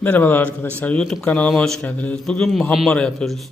Merhabalar arkadaşlar. YouTube kanalıma hoş geldiniz. Bugün muhammara yapıyoruz.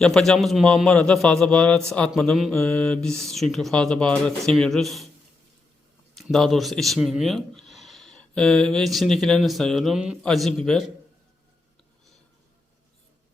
Yapacağımız muhammarada fazla baharat atmadım. Ee, biz çünkü fazla baharat yemiyoruz. Daha doğrusu eşim yemiyor. Ee, ve içindekilerini sayıyorum. Acı biber,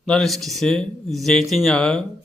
nar eskisi, zeytinyağı,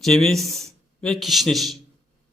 ceviz ve kişniş.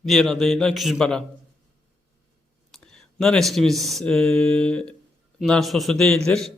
Diğer adıyla küzbara. Nar eskimiz e, nar sosu değildir.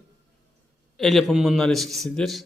El yapımı nar eskisidir.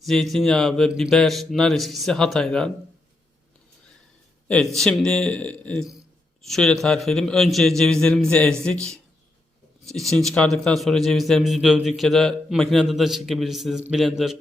Zeytinyağı ve biber nar eskisi Hatay'dan. Evet şimdi e, şöyle tarif edeyim. Önce cevizlerimizi ezdik. İçini çıkardıktan sonra cevizlerimizi dövdük ya da makinede de çekebilirsiniz. Blender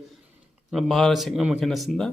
baharat çekme makinesinde.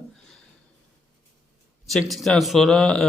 Çektikten sonra e,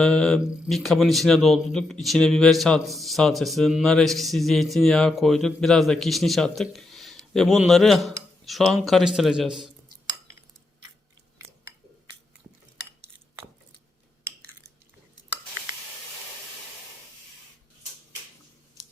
bir kabın içine doldurduk. İçine biber salçası, nar eskisi, zeytinyağı koyduk. Biraz da kişniş attık. Ve bunları şu an karıştıracağız.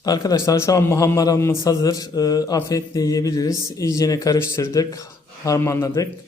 Arkadaşlar şu an muhammaramız hazır. E, afiyetle yiyebiliriz. İyicene karıştırdık. Harmanladık.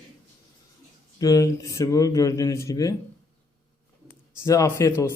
Görüntüsü bu gördüğünüz gibi. Size afiyet olsun.